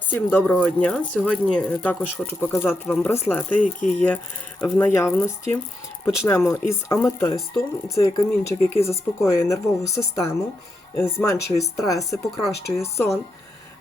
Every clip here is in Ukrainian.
Всім доброго дня! Сьогодні також хочу показати вам браслети, які є в наявності. Почнемо із аметисту. Це камінчик, який заспокоює нервову систему, е, зменшує стреси, покращує сон.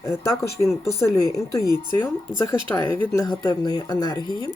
Е, Також він посилює інтуїцію, захищає від негативної енергії,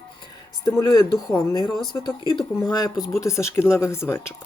стимулює духовний розвиток і допомагає позбутися шкідливих звичок.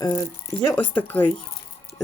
Е, Є ось такий: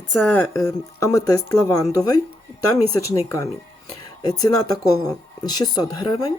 це е, аметист лавандовий та місячний камінь. Е, Ціна такого 600 гривень.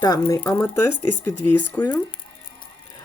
Темний аметист із підвіскою.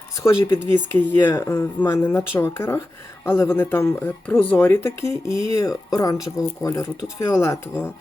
Схожі підвіски є е, в мене на чокерах, але вони там е, прозорі такі і оранжевого кольору, тут фіолетового.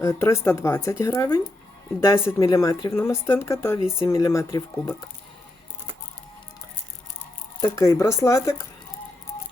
Е, 320 гривень, 10 мм намистинка та 8 мм кубик. Такий браслетик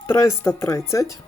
330.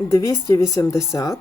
Двісті вісімдесят.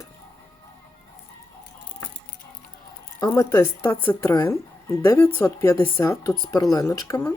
Аметист та цитрин 950, тут з перлиночками.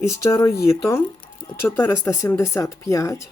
Із чароїтом 475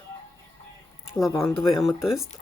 лавандовий аметист.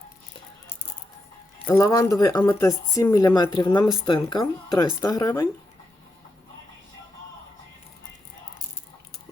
Лавандовий аметист 7 мм намистинка 300 гривень.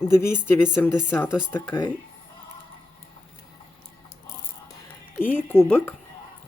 280 ось такий. І кубик.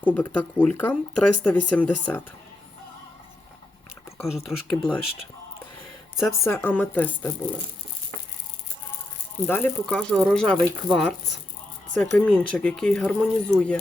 Кубик та кулька 380. Покажу трошки ближче. Це все аметисти були. Далі покажу рожевий кварц. Це камінчик, який гармонізує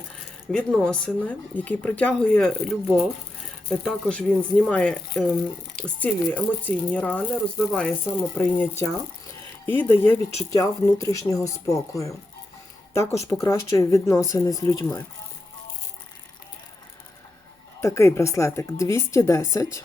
відносини, який притягує любов. Також він знімає, ем, зцілює емоційні рани, розвиває самоприйняття і дає відчуття внутрішнього спокою. Також покращує відносини з людьми. Такий браслетик 210.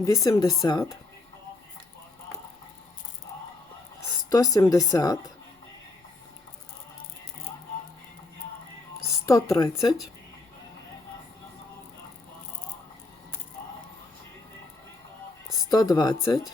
80. 170. 130. 120.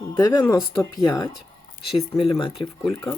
95, 6 мм кулька.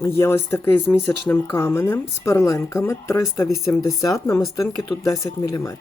Є ось такий з місячним каменем, з перлинками 380, намистинки тут 10 мм.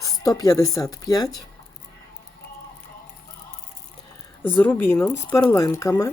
155. З рубіном, з перлинками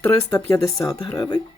350 гривень.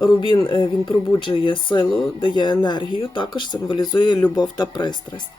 Рубін е, він пробуджує силу, дає енергію, також символізує любов та пристрасть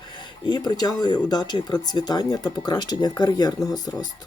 і притягує удачу і процвітання та покращення кар'єрного зросту.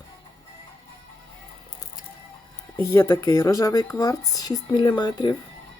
Є такий рожевий кварц 6 мм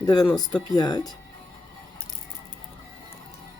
95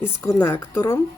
із конектором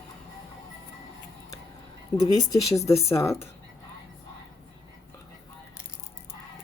260.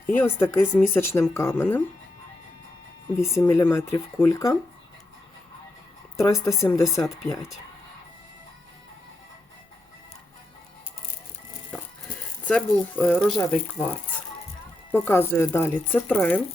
І ось такий з місячним каменем. 8 мм кулька 375. Це був е, рожевий кварц. Показую далі цитрин.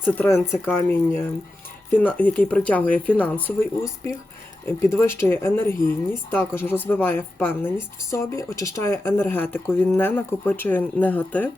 Цитрин це камінь, який притягує фінансовий успіх, підвищує енергійність, також розвиває впевненість в собі, очищає енергетику. Він не накопичує негатив,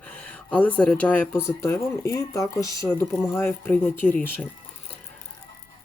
але заряджає позитивом і також допомагає в прийнятті рішень.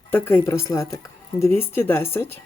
Такий браслетик 210.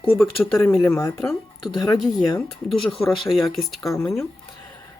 Кубик 4 мм. Тут градієнт, дуже хороша якість каменю.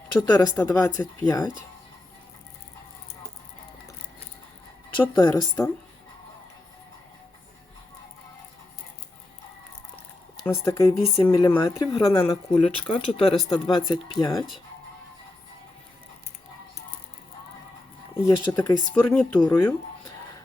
425. 400. Ось такий 8 мм, гранена кулечка 425. Є ще такий з фурнітурою.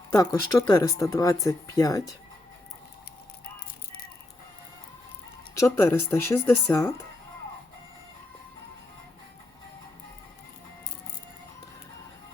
Також 425. 460.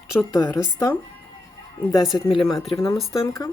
400. 10 мм намистинка.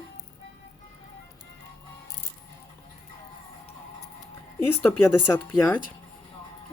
І 155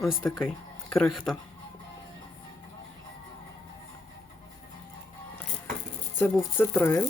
ось такий крихта. Це був цитрин.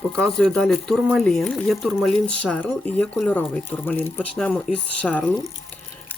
Показую далі турмалін. Є турмалін Шерл і є кольоровий турмалін. Почнемо із шерлу.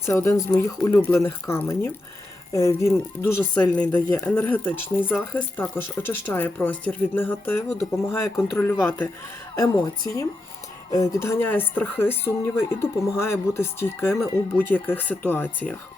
Це один з моїх улюблених каменів. Е, Він дуже сильний дає енергетичний захист, також очищає простір від негативу, допомагає контролювати емоції, е, відганяє страхи, сумніви і допомагає бути стійкими у будь-яких ситуаціях.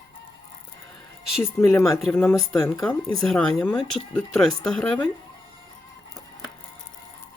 6 мм намистинка із гранями 300 гривень.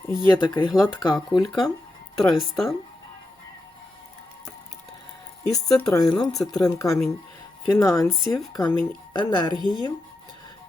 Є такий гладка кулька 300. Із цитрином, цитрин камінь фінансів, камінь енергії,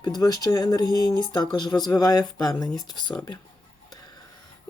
підвищує енергійність, також розвиває впевненість в собі.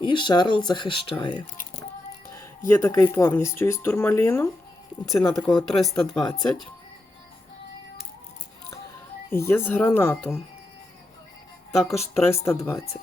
І шерл захищає. Є такий повністю із турмаліну. Ціна такого 320. І є з гранатом. Також 320.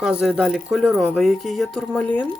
Показує далі кольоровий, який є турмалін.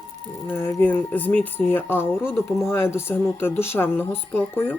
Е, Він зміцнює ауру, допомагає досягнути душевного спокою.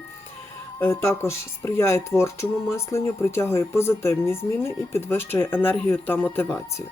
Е, Також сприяє творчому мисленню, притягує позитивні зміни і підвищує енергію та мотивацію.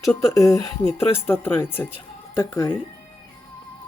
Чот... е, Ні, 330 такий.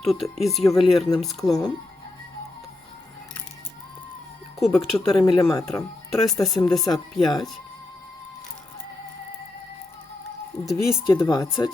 Тут із ювелірним склом. Кубик 4 мм. 375. 220.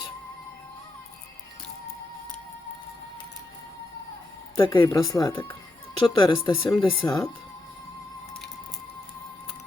Такий браслетик. 470.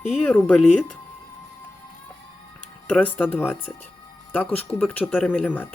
І рубеліт 320. Також кубик 4 мм.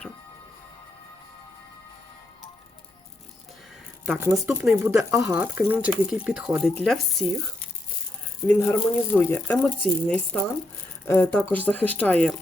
Так, наступний буде агат, камінчик, який підходить для всіх. Він гармонізує емоційний стан, е, також захищає.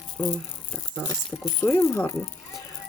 Так, зараз фокусуємо гарно.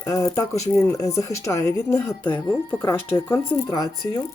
Е, Також він е, захищає від негативу, покращує концентрацію,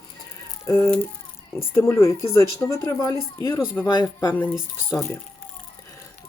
е, стимулює фізичну витривалість і розвиває впевненість в собі.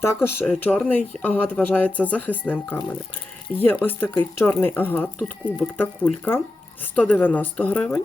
Також чорний агат вважається захисним каменем. Є ось такий чорний агат, тут кубик та кулька 190 гривень.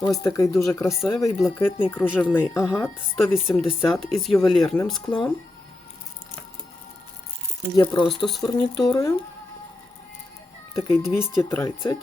Ось такий дуже красивий блакитний кружевний агат 180 із ювелірним склом. Є просто з фурнітурою. Такий 230.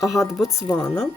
Агат Боцвана.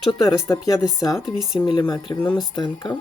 450, 8 мм намистинка.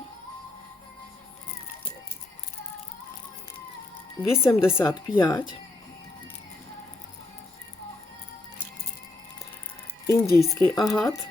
85. Індійський агат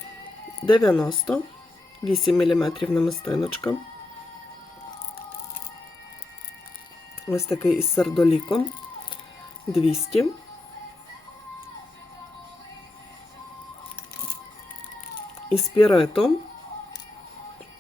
90, 8 мм намистиночка. Ось такий із сердоліком 200. І спіритом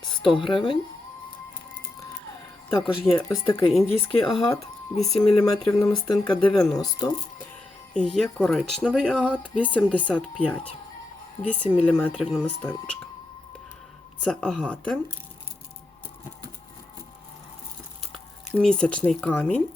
100 гривень. Також є ось такий індійський агат 8 мм намистинка 90. І є коричневий агат 85. 8 мм намистиночка. Це агати. Місячний камінь.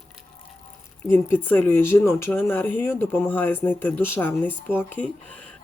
Він підсилює жіночу енергію, допомагає знайти душевний спокій,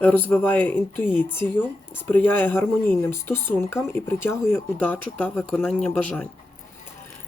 розвиває інтуїцію, сприяє гармонійним стосункам і притягує удачу та виконання бажань.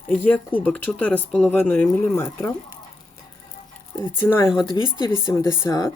Є кубик 4,5 мм. Ціна його 280.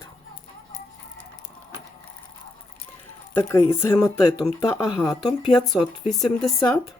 Такий з гематитом та агатом 580.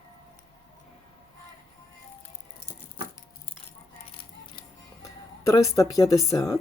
Триста п'ятдесят.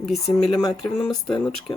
8 мм намистиночки.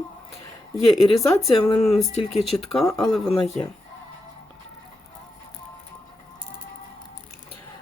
Є ірізація, вона не настільки чітка, але вона є.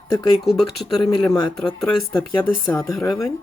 Такий кубик 4 мм 350 гривень.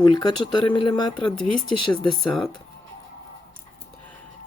Кулька 4 мм 260.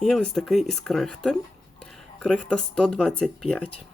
І ось такий із крихти. Крихта 125.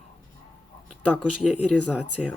Тут також є ірізація.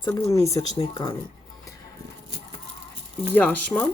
Це був місячний камінь. яшма.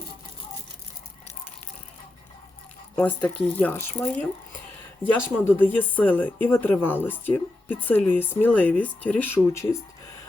Ось такий яшма є. Яшма додає сили і витривалості, підсилює сміливість, рішучість,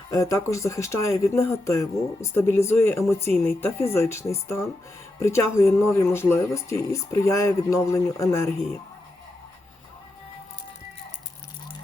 також захищає від негативу, стабілізує емоційний та фізичний стан, притягує нові можливості і сприяє відновленню енергії.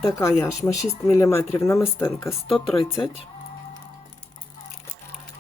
Така яшма 6 мм намистинка 130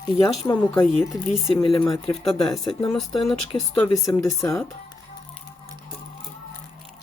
Яшма мукаїд 8 мм та 10 намистиночки 180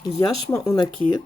Яшма унакіт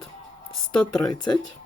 130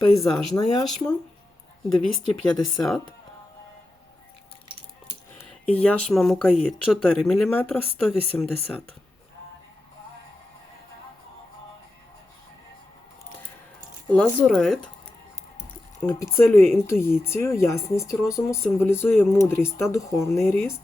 Пейзажна яшма 250 і яшма мукаїд 4 мм 180 Лазурит підсилює інтуїцію, ясність розуму, символізує мудрість та духовний ріст,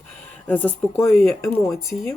заспокоює емоції.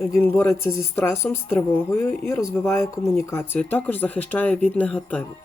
Він бореться зі стресом, з тривогою і розвиває комунікацію. Також захищає від негативу.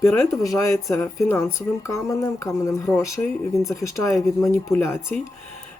Пірит вважається фінансовим каменем, каменем грошей. Він захищає від маніпуляцій,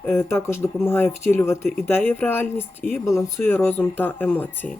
е, також допомагає втілювати ідеї в реальність і балансує розум та емоції.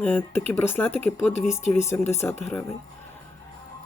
Е, Такі браслетики по 280 гривень.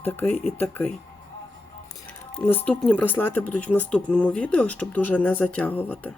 Такий і такий. Наступні браслети будуть в наступному відео, щоб дуже не затягувати.